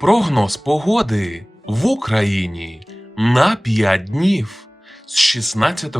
Прогноз погоди в Україні на 5 днів з 16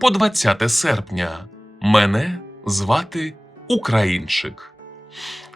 по 20 серпня. Мене звати Українчик.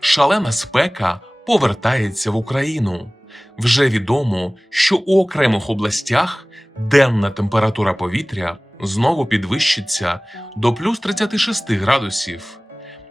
Шалена спека повертається в Україну. Вже відомо, що у окремих областях денна температура повітря знову підвищиться до плюс 36 градусів.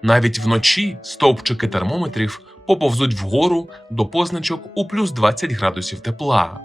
Навіть вночі стовпчики термометрів поповзуть вгору до позначок у плюс 20 градусів тепла.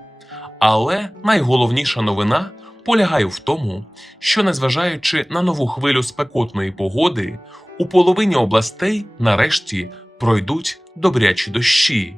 Але найголовніша новина полягає в тому, що незважаючи на нову хвилю спекотної погоди, у половині областей нарешті пройдуть добрячі дощі.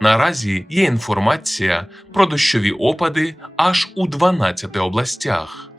Наразі є інформація про дощові опади аж у 12 областях.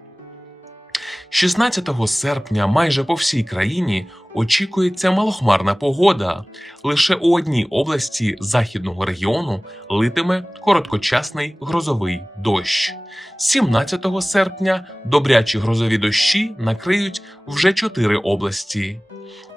16 серпня майже по всій країні очікується малохмарна погода. Лише у одній області західного регіону литиме короткочасний грозовий дощ. 17 серпня добрячі грозові дощі накриють вже 4 області.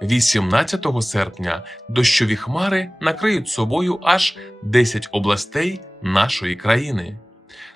18 серпня дощові хмари накриють собою аж 10 областей нашої країни.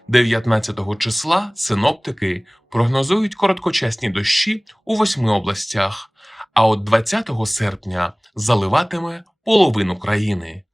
19 числа синоптики прогнозують короткочасні дощі у восьми областях, а от 20 серпня заливатиме половину країни.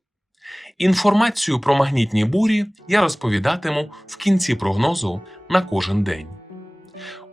Інформацію про магнітні бурі я розповідатиму в кінці прогнозу на кожен день.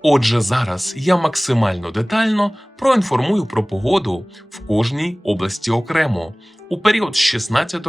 Отже, зараз я максимально детально проінформую про погоду в кожній області окремо у період з 16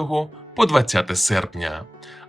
по 20 серпня.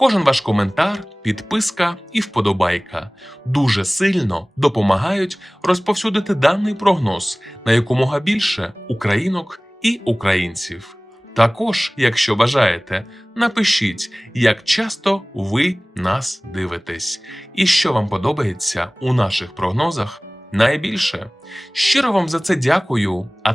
Кожен ваш коментар, підписка і вподобайка дуже сильно допомагають розповсюдити даний прогноз на якомога більше українок і українців. Також, якщо бажаєте, напишіть, як часто ви нас дивитесь, і що вам подобається у наших прогнозах найбільше. Щиро вам за це дякую. А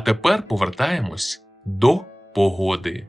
тепер повертаємось до погоди.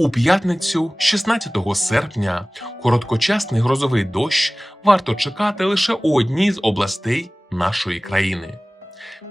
У п'ятницю, 16 серпня, короткочасний грозовий дощ варто чекати лише у одній з областей нашої країни.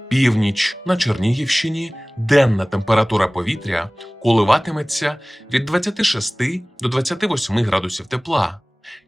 Північ на Чернігівщині денна температура повітря коливатиметься від 26 до 28 градусів тепла,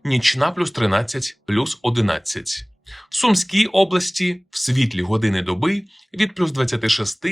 нічна плюс 13 плюс 11. В Сумській області в світлі години доби від плюс 26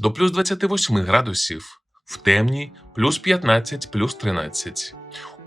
до плюс 28 градусів в темні плюс 15 плюс 13.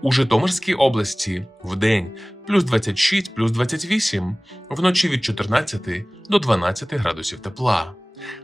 У Житомирській області в день плюс 26 плюс 28, вночі від 14 до 12 градусів тепла.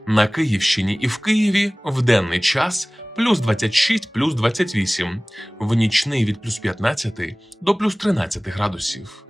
На Київщині і в Києві в денний час плюс 26 плюс 28, в нічний від плюс 15 до плюс 13 градусів.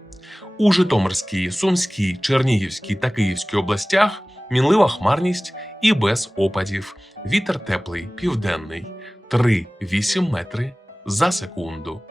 У Житомирській, Сумській, Чернігівській та Київській областях мінлива хмарність і без опадів. Вітер теплий, південний 3-8 метри за секунду.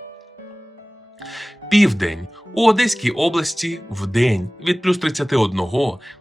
Південь у Одеській області в день від плюс 31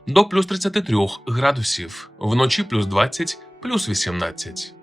до плюс 33 градусів, вночі плюс 20 плюс 18.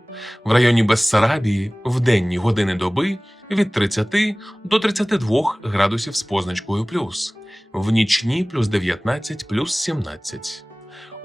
В районі Бессарабії в денні години доби від 30 до 32 градусів з позначкою плюс, в нічні плюс 19 плюс 17.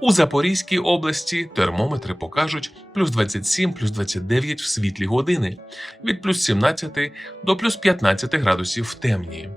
У Запорізькій області термометри покажуть плюс 27 плюс 29 в світлі години, від плюс 17 до плюс 15 градусів в темні.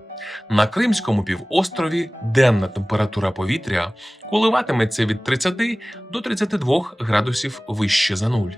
На Кримському півострові денна температура повітря коливатиметься від 30 до 32 градусів вище за нуль,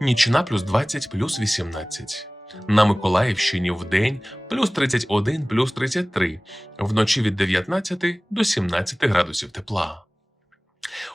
нічна плюс 20 плюс 18. На Миколаївщині в день плюс 31 плюс 33, вночі від 19 до 17 градусів тепла.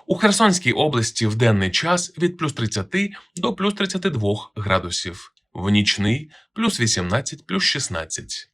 У Херсонській області в денний час від плюс 30 до плюс 32 градусів, в нічний плюс 18 плюс 16.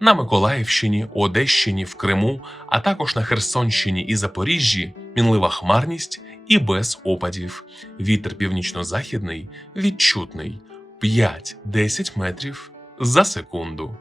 На Миколаївщині, Одещині, в Криму, а також на Херсонщині і Запоріжжі мінлива хмарність і без опадів. Вітер північно-західний відчутний 5-10 метрів за секунду.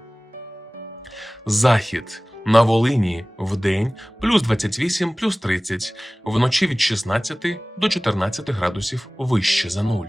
Захід На Волині вдень плюс 28 плюс 30, вночі від 16 до 14 градусів вище за нуль.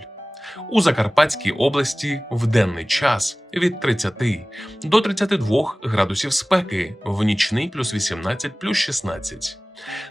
У Закарпатській області в денний час від 30 до 32 градусів спеки, в нічний плюс 18 плюс 16.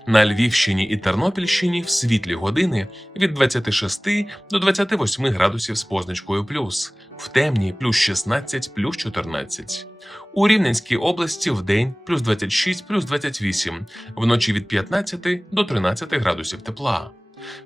На Львівщині і Тернопільщині в світлі години від 26 до 28 градусів з позначкою плюс, в темні плюс 16 плюс 14. У Рівненській області в день плюс 26 плюс 28, вночі від 15 до 13 градусів тепла.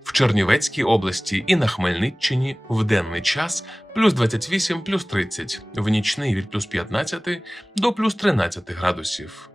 В Чернівецькій області і на Хмельниччині в денний час плюс 28 плюс 30, в нічний від плюс 15 до плюс 13 градусів.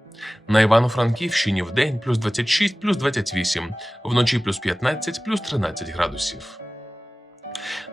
На Івано-Франківщині в день плюс 26 плюс 28, вночі плюс 15 плюс 13 градусів.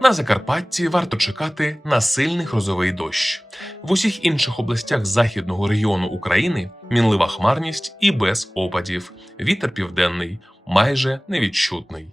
На Закарпатті варто чекати на сильний грозовий дощ. В усіх інших областях західного регіону України мінлива хмарність і без опадів. Вітер південний, майже невідчутний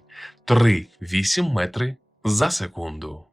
3-8 метри за секунду.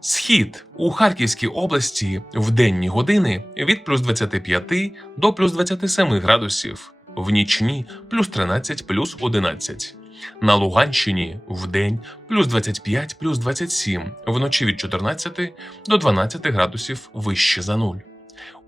Схід у Харківській області в денні години від плюс 25 до плюс 27 градусів, в нічні плюс 13 плюс 11. На Луганщині в день плюс 25 плюс 27, вночі від 14 до 12 градусів вище за нуль.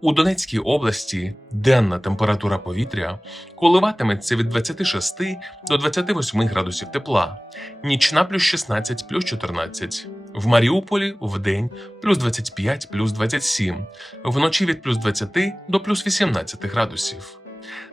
У Донецькій області денна температура повітря коливатиметься від 26 до 28 градусів тепла, нічна плюс 16 плюс 14. В Маріуполі в день плюс 25 плюс 27, вночі від плюс 20 до плюс 18 градусів.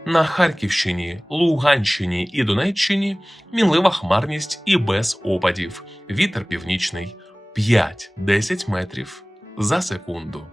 На Харківщині, Луганщині і Донеччині мінлива хмарність і без опадів. Вітер північний 5-10 метрів за секунду.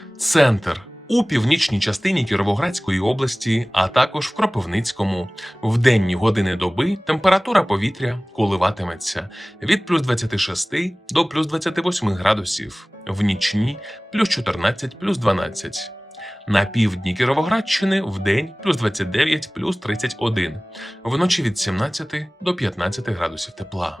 Центр у північній частині Кіровоградської області, а також в Кропивницькому. В денні години доби температура повітря коливатиметься від плюс 26 до плюс 28 градусів, в нічні плюс 14 плюс 12. На півдні Кіровоградщини в день плюс 29 плюс 31, вночі від 17 до 15 градусів тепла.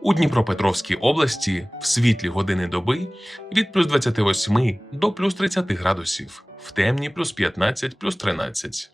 У Дніпропетровській області в світлі години доби від плюс 28 до плюс 30 градусів, в темні плюс 15 плюс 13.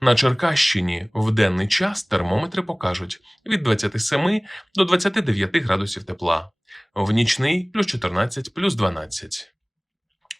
На Черкащині в денний час термометри покажуть від 27 до 29 градусів тепла, в нічний плюс 14 плюс 12.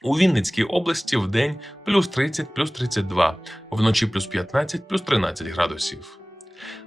У Вінницькій області в день плюс 30 плюс 32, вночі плюс 15 плюс 13 градусів.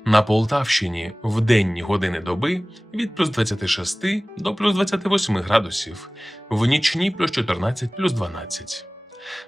На Полтавщині в денні години доби від плюс 26 до плюс 28 градусів, в нічні плюс 14 плюс 12.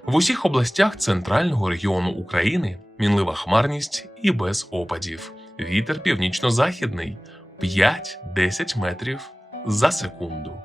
В усіх областях центрального регіону України мінлива хмарність і без опадів. Вітер північно-західний 5-10 метрів за секунду.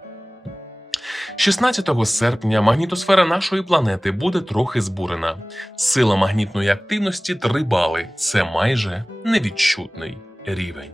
16 серпня магнітосфера нашої планети буде трохи збурена. Сила магнітної активності 3 бали це майже невідчутний рівень.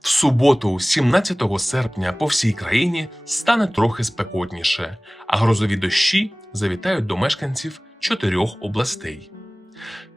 В суботу, 17 серпня, по всій країні стане трохи спекотніше, а грозові дощі завітають до мешканців чотирьох областей.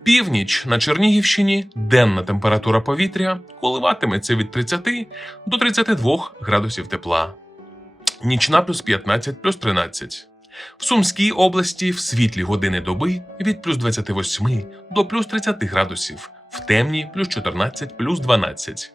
Північ на Чернігівщині денна температура повітря коливатиметься від 30 до 32 градусів тепла нічна плюс 15 плюс 13. В Сумській області в світлі години доби від плюс 28 до плюс 30 градусів, в темні плюс 14 плюс 12.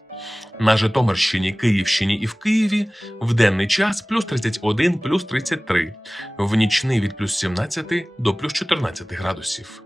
На Житомирщині, Київщині і в Києві в денний час плюс 31 плюс 33, в нічний від плюс 17 до плюс 14 градусів.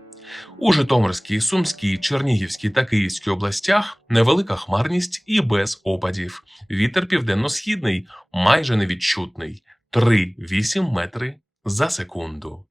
У Житомирській, Сумській, Чернігівській та Київській областях невелика хмарність і без опадів. Вітер південно-східний, майже невідчутний 3-8 метри за секунду.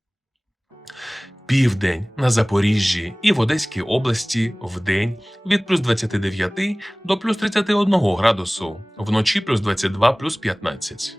Південь на Запоріжжі і в Одеській області вдень від плюс 29 до плюс 31 градусу, вночі плюс 22 плюс 15.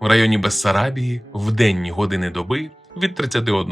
В районі Бессарабії в денні години доби від 31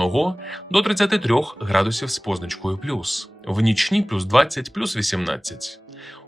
до 33 градусів з позначкою плюс, в нічні плюс 20 плюс 18.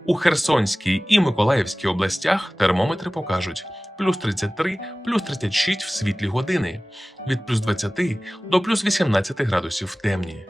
У Херсонській і Миколаївській областях термометри покажуть плюс 33, плюс 36 в світлі години, від плюс 20 до плюс 18 градусів в темні.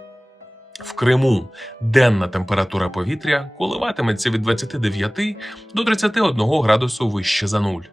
В Криму денна температура повітря коливатиметься від 29 до 31 градусу вище за нуль,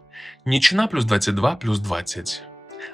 нічна плюс 22 плюс 20.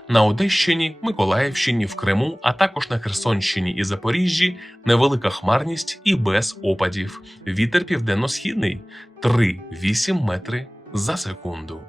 На Одещині, Миколаївщині, в Криму, а також на Херсонщині і Запоріжжі невелика хмарність і без опадів. Вітер південно-східний 3-8 метри за секунду.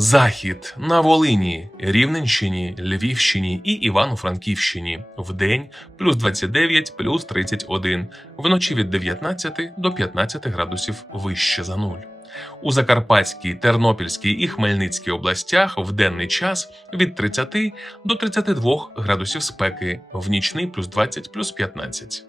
Захід на Волині, Рівненщині, Львівщині і Івано-Франківщині вдень плюс 29, плюс 31, вночі від 19 до 15 градусів вище за нуль. У Закарпатській, Тернопільській і Хмельницькій областях в денний час від 30 до 32 градусів спеки, в нічний плюс 20 плюс 15.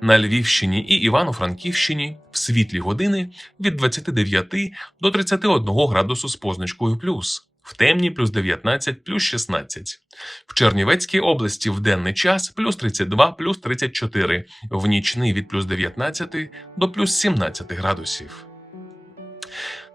На Львівщині і Івано-Франківщині в світлі години від 29 до 31 градусу з позначкою плюс, в темні плюс 19 плюс 16. В Чернівецькій області в денний час плюс 32 плюс 34, в нічний від плюс 19 до плюс 17 градусів.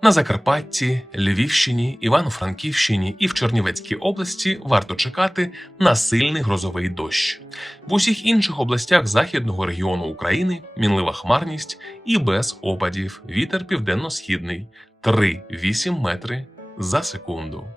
На Закарпатті, Львівщині, Івано-Франківщині і в Чернівецькій області варто чекати на сильний грозовий дощ. В усіх інших областях західного регіону України мінлива хмарність і без опадів. Вітер південно-східний 3-8 метри за секунду.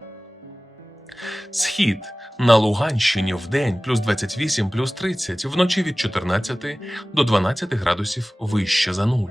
Схід на Луганщині в день плюс 28 плюс 30, вночі від 14 до 12 градусів вище за нуль.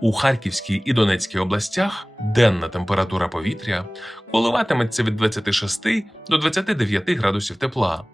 У Харківській і Донецькій областях денна температура повітря коливатиметься від 26 до 29 градусів тепла,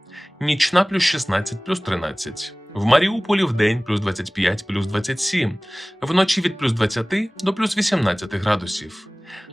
нічна плюс 16 плюс 13. В Маріуполі в день плюс 25 плюс 27, вночі від плюс 20 до плюс 18 градусів.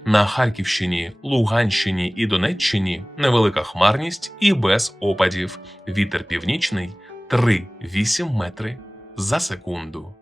На Харківщині, Луганщині і Донеччині невелика хмарність і без опадів. Вітер північний 3-8 метри за секунду.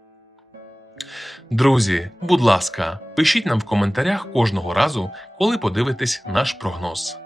Друзі, будь ласка, пишіть нам в коментарях кожного разу, коли подивитесь наш прогноз.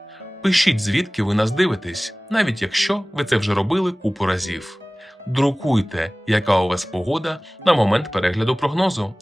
Пишіть, звідки ви нас дивитесь, навіть якщо ви це вже робили купу разів. Друкуйте, яка у вас погода на момент перегляду прогнозу,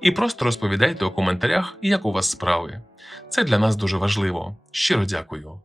і просто розповідайте у коментарях, як у вас справи. Це для нас дуже важливо. Щиро дякую.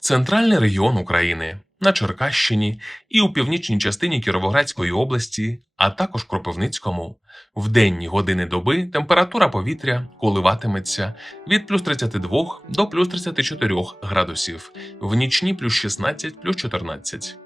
Центральний регіон України на Черкащині і у північній частині Кіровоградської області, а також Кропивницькому. В денні години доби температура повітря коливатиметься від плюс 32 до плюс 34 градусів, в нічні плюс 16 плюс 14.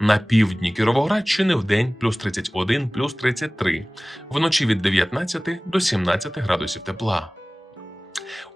На півдні Кіровоградщини в день плюс 31 плюс 33, вночі від 19 до 17 градусів тепла.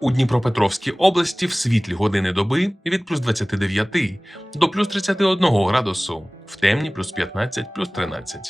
У Дніпропетровській області в світлі години доби від плюс 29 до плюс 31 градусу, в темні плюс 15 плюс 13.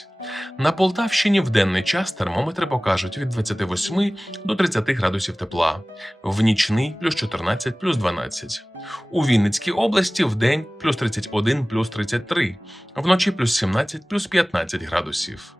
На Полтавщині в денний час термометри покажуть від 28 до 30 градусів тепла, в нічний плюс 14 плюс 12. У Вінницькій області в день плюс 31 плюс 33, вночі плюс 17 плюс 15 градусів.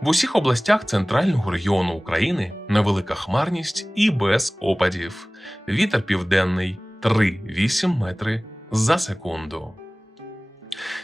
В усіх областях центрального регіону України невелика хмарність і без опадів. Вітер південний 3-8 метри за секунду.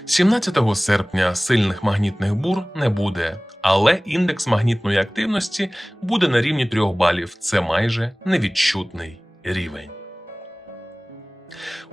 17 серпня сильних магнітних бур не буде, але індекс магнітної активності буде на рівні 3 балів. Це майже невідчутний рівень.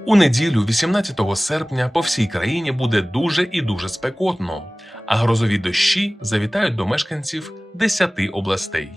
У неділю, 18 серпня, по всій країні буде дуже і дуже спекотно, а грозові дощі завітають до мешканців 10 областей.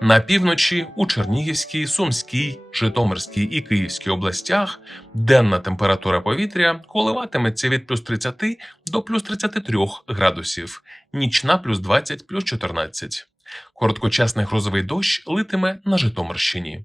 На півночі у Чернігівській, Сумській, Житомирській і Київській областях денна температура повітря коливатиметься від плюс 30 до плюс 33 градусів, нічна плюс 20 плюс 14. Короткочасний грозовий дощ литиме на Житомирщині.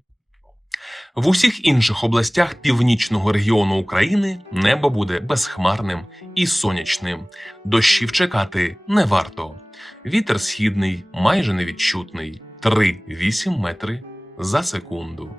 В усіх інших областях північного регіону України небо буде безхмарним і сонячним. Дощів чекати не варто. Вітер східний, майже невідчутний 3-8 метри за секунду.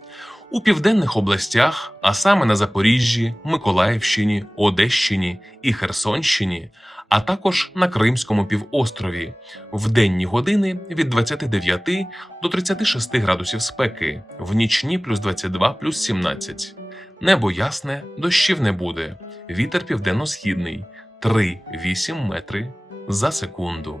У південних областях, а саме на Запоріжжі, Миколаївщині, Одещині і Херсонщині, а також на Кримському півострові, в денні години від 29 до 36 градусів спеки, в нічні плюс 22 плюс 17. Небо ясне, дощів не буде. Вітер південно-східний 3-8 метри за секунду.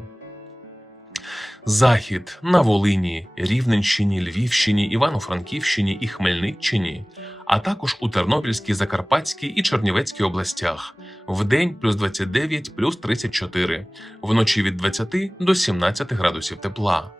Захід на Волині, Рівненщині, Львівщині, Івано-Франківщині і Хмельниччині, а також у Тернопільській, Закарпатській і Чернівецькій областях. Вдень плюс 29 плюс 34, вночі від 20 до 17 градусів тепла.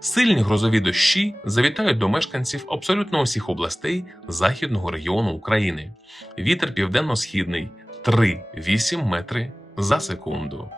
Сильні грозові дощі завітають до мешканців абсолютно усіх областей західного регіону України. Вітер південно-східний 3-8 метри за секунду.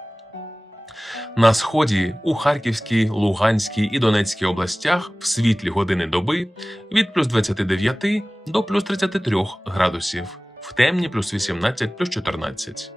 На сході у Харківській, Луганській і Донецькій областях в світлі години доби від плюс 29 до плюс 33 градусів, в темні плюс 18 плюс 14.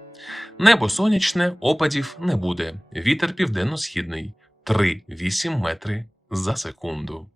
Небо сонячне, опадів не буде. Вітер південно-східний 3-8 метри за секунду.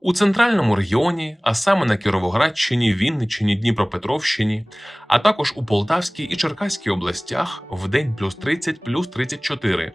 У центральному регіоні, а саме на Кіровоградщині, Вінниччині, Дніпропетровщині, а також у Полтавській і Черкаській областях в день плюс 30 плюс 34,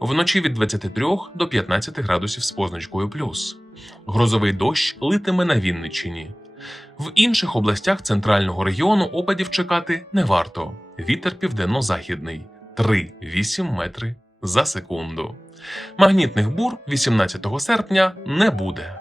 вночі від 23 до 15 градусів з позначкою плюс. Грозовий дощ литиме на Вінниччині. В інших областях центрального регіону опадів чекати не варто. Вітер південно-західний 3-8 метри за секунду. Магнітних бур 18 серпня не буде.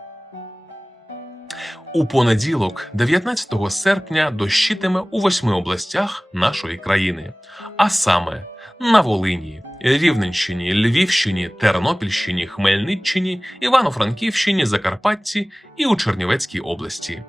У понеділок, 19 серпня, дощитиме у восьми областях нашої країни, а саме на Волині, Рівненщині, Львівщині, Тернопільщині, Хмельниччині, Івано-Франківщині, Закарпатті і у Чернівецькій області.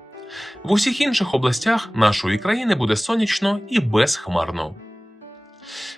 В усіх інших областях нашої країни буде сонячно і безхмарно.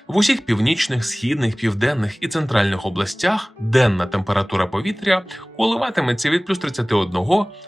В усіх північних, східних, південних і центральних областях денна температура повітря коливатиметься від плюс 31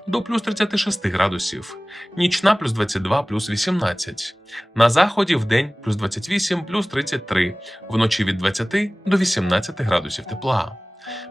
до плюс 36 градусів, нічна плюс 22 плюс 18, на заході в день плюс 28 плюс 33, вночі від 20 до 18 градусів тепла.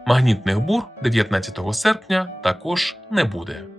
Магнітних бур 19 серпня також не буде.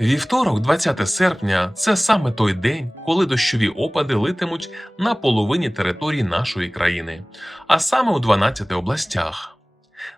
Вівторок, 20 серпня, це саме той день, коли дощові опади литимуть на половині території нашої країни, а саме у 12 областях.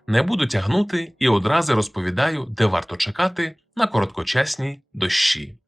Не буду тягнути і одразу розповідаю, де варто чекати на короткочасні дощі.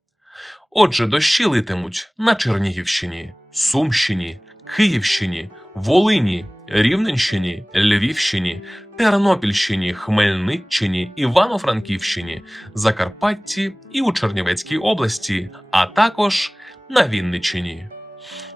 Отже, дощі литимуть на Чернігівщині, Сумщині, Київщині, Волині, Рівненщині, Львівщині, Тернопільщині, Хмельниччині, Івано-Франківщині, Закарпатті і у Чернівецькій області, а також на Вінниччині.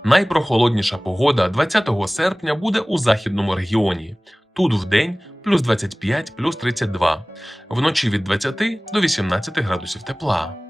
Найпрохолодніша погода 20 серпня буде у західному регіоні. Тут вдень плюс 25 плюс 32, вночі від 20 до 18 градусів тепла.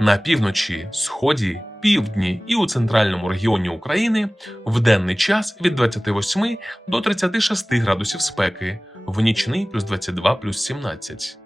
На півночі, сході, півдні і у центральному регіоні України в денний час від 28 до 36 градусів спеки, в нічний плюс 22 плюс 17.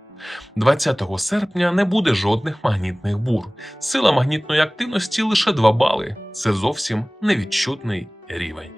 20 серпня не буде жодних магнітних бур. Сила магнітної активності лише 2 бали. Це зовсім невідчутний рівень.